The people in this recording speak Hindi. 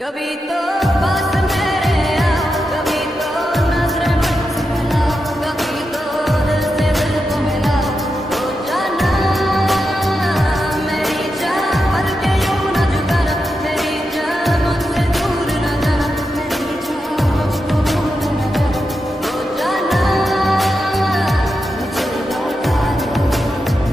कभी तो बस